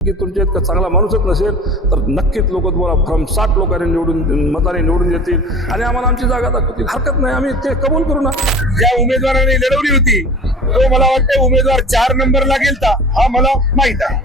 की तुमच्या इतका चांगला माणूसच नसेल तर नक्कीच लोक तुम्हाला भ्रमसाठ लोकांनी निवडून मताने निवडून देतील. आणि आम्हाला आमची जागा दाखवतील. हरकत नाही आम्ही ते कबूल करू ना. ज्या उमेदवाराने लढवली होती तो मला वाटतं उमेदवार चार नंबरला गेलता हा मला माहीत आहे.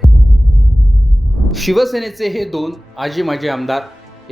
शिवसेनेचे हे दोन आजी माजी आमदार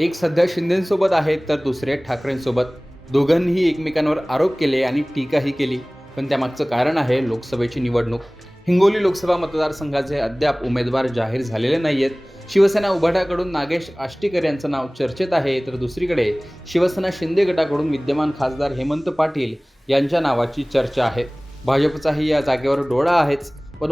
एक सध्या शिंदेसोबत आहेत तर दुसरे ठाकरेंसोबत. दोघांनीही एकमेकांवर आरोप केले आणि टीकाही केली. पण त्यामागचं कारण आहे लोकसभेची निवडणूक. हिंगोली लोकसभा मतदारसंघाचे अद्याप उमेदवार जाहीर झालेले नाहीयेत. शिवसेना उभाटाकडून नागेश आष्टीकर यांचं नाव चर्चेत आहे तर दुसरीकडे शिवसेना शिंदे गटाकडून विद्यमान खासदार हेमंत पाटील यांच्या नावाची चर्चा आहे. भाजपचाही या जागेवर डोळा आहेच पण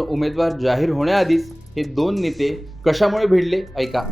उमेदवार जाहीर होण्याआधीच हे दोन नेते कशामुळे भिडले? ऐका.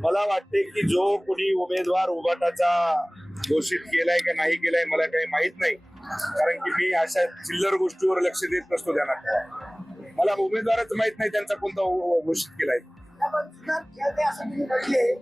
मला वाटते की जो कोणी उमेदवार उभाटाचा घोषित केलाय का नाही केलाय मला काही माहीत नाही. कारण की मी अशा चिल्लर गोष्टीवर लक्ष देत नसतो ध्यानात मला उमेदवारच माहीत नाही त्यांचा कोणता घोषित केलाय.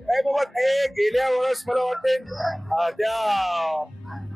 नाही बाबा ते गेल्या वेळेस मला वाटते त्या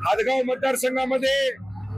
हादगाव मतदारसंघामध्ये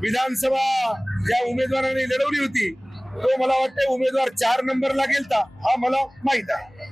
विधानसभा ज्या उमेदवाराने लढवली होती तो मला वाटतं उमेदवार चार नंबर लागेल का हा मला माहीत आहे.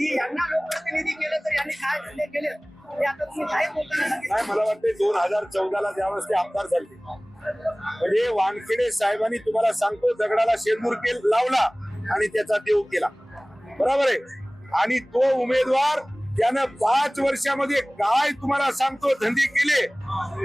की यांना लोकप्रतिनिधी केलं तर यांनी काय धंदे केले? हे आता तुम्ही बोलताना नाही मला वाटते दोन हजार चौदाला ज्यावेळेस ते आमदार झाले. म्हणजे वानखेडे साहेबांनी तुम्हाला सांगतो दगडाला शेंदूर केल लावला आणि त्याचा देव केला. बरोबर आहे? आणि तो उमेदवार त्यानं पाच वर्षामध्ये काय तुम्हाला सांगतो धंदे केले?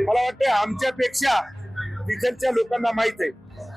मला वाटते आमच्यापेक्षा तिथलच्या लोकांना माहीत आहे.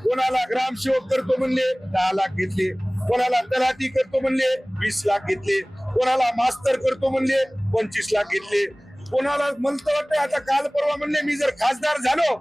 कोणाला ग्रामसेवक करतो म्हणले दहा लाख घेतले. कोणाला तलाठी करतो म्हणले वीस लाख घेतले. कोणाला मास्तर करतो म्हणले पंचवीस लाख घेतले. कोणाला मला वाटतं आता काल परवा म्हणले मी जर खासदार झालो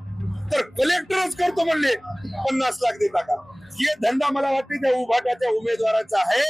तर कलेक्टरच करतो म्हणले पन्नास लाख देता का? हे धंदा मला वाटते त्या उभाटाच्या उमेदवाराचा आहे.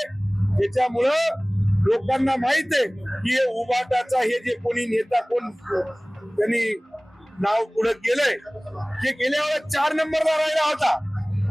त्याच्यामुळं लोकांना माहीत आहे की हे उभाटाचा हे जे कोणी नेता कोण त्यांनी नाव पुढे गेलंय हे गेल्या वेळेस चार नंबरला राहिला होता.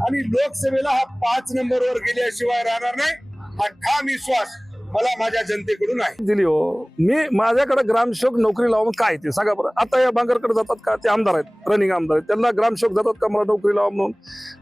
आणि लोकसभेला हा पाच नंबरवर गेल्याशिवाय राहणार नाही. हा ठाम विश्वास मला माझ्या जनतेकडून आहे. दिली हो. मी माझ्याकडे ग्रामसेवक नोकरी लावून काय ते सांगा बरं. आता या बांगरकडे जातात का? ते आमदार आहेत रनिंग आमदार आहेत. त्यांना ग्रामसेवक जातात का मला नोकरी लावा म्हणून?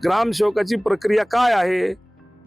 ग्रामसेवकाची प्रक्रिया काय आहे?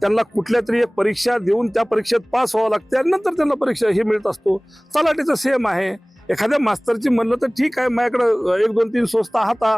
त्यांना कुठल्या तरी एक परीक्षा देऊन त्या परीक्षेत पास व्हावं लागते आणि नंतर त्यांना परीक्षा हे मिळत असतो. तलाठीचं सेम आहे. एखाद्या मास्तरची म्हणलं तर ठीक आहे माझ्याकडं एक दोन तीन संस्था हाता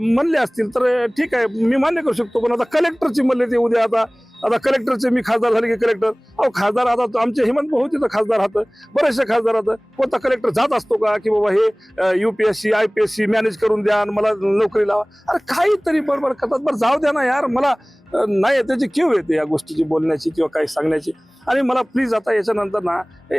म्हणले असतील तर ठीक आहे मी मान्य करू शकतो पण आता कलेक्टरची म्हणले ते उद्या आता आता कलेक्टरचे मी खासदार झाले की कलेक्टर. अहो खासदार आता तो आमचे हेमंत भाऊ तिथं खासदार राहतं. बरेचसे खासदार राहतं. कोणता कलेक्टर जात असतो का? की बाबा हे U P S C I P S C manage करून द्या आणि मला नोकरी लावा. अरे काहीतरी बरोबर करतात. बरं जाऊ द्या ना यार. मला नाही त्याची क्यू येते या गोष्टीची बोलण्याची किंवा काही सांगण्याची. आणि मला प्लीज आता याच्यानंतर ना ए,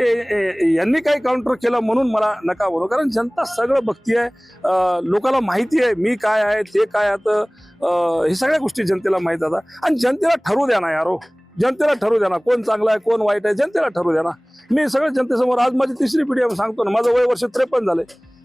ए, यांनी काही काउंटर केलं म्हणून मला नका बोलू. कारण जनता सगळं बघती आहे. लोकाला लोकांना माहिती आहे मी काय आहे ते काय आता हे सगळ्या गोष्टी जनतेला माहीत आता आणि जनतेला ठरवू द्या ना यारो. जनतेला ठरवू द्या ना. कोण चांगला आहे कोण वाईट आहे जनतेला ठरू द्या ना. मी सगळं जनतेसमोर आज माझी तिसरी पिढी सांगतो ना. माझं वय वर्ष त्रेपन्न झाले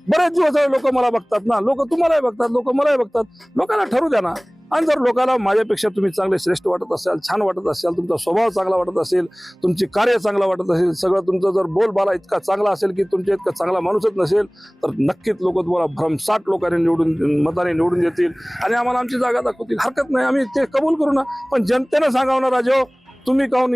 बरेच दिवस लोक मला बघतात ना. लोक तुम्हालाही बघतात लोक मलाही बघतात. लोकांना ठरू द्या ना. आणि जर लोकांना माझ्यापेक्षा तुम्ही चांगले श्रेष्ठ वाटत असाल छान वाटत असाल तुमचा स्वभाव चांगला वाटत असेल तुमची कार्य चांगलं वाटत असेल सगळं तुमचा जर बोलबाला इतका चांगला असेल की तुमच्या इतका चांगला माणूसच नसेल तर नक्कीच लोक तुम्हाला भ्रमसाठ लोकांनी निवडून मताने निवडून देतील. आणि आम्हाला आमची जागा दाखवतील. हरकत नाही. आम्ही ते कबूल करू ना. पण जनतेनं सांगावं ना राजो हो, तुम्ही काहून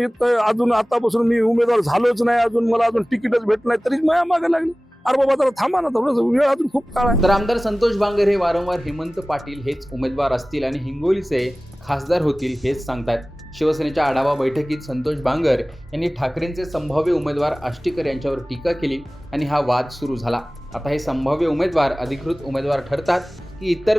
इथं अजून आतापासून मी उमेदवार झालोच नाही. अजून मला अजून तिकीटच भेट नाही. तरी माया मागे लागली. अरे बाबा जरा थांबा ना थोडस वेळ अजून खूप काळ आहे. तर आमदार संतोष बांगर हे वारंवार हेमंत पाटील हेच उमेदवार असतील आणि हिंगोलीचे खासदार होतील हेच सांगतायत. शिवसेनेच्या आढावा बैठकीत संतोष बांगर यांनी ठाकरेंचे संभाव्य उमेदवार आष्टीकर यांच्यावर टीका केली आणि हा वाद सुरू झाला. आता हे संभाव्य उमेदवार अधिकृत उमेदवार ठरतात की इतर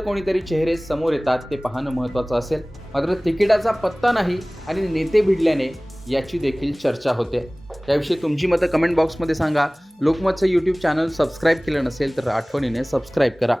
कोणीतरी चेहरे समोर येतात ते पाहणं महत्त्वाचं असेल. मात्र तिकिटाचा पत्ता नाही आणि नेते भिडल्याने याची देखील चर्चा होते. त्याविषयी तुमची मतं कमेंट बॉक्समध्ये सांगा. लोकमतचं यूट्यूब चॅनल सबस्क्राईब केलं नसेल तर आठवणीने सबस्क्राईब करा.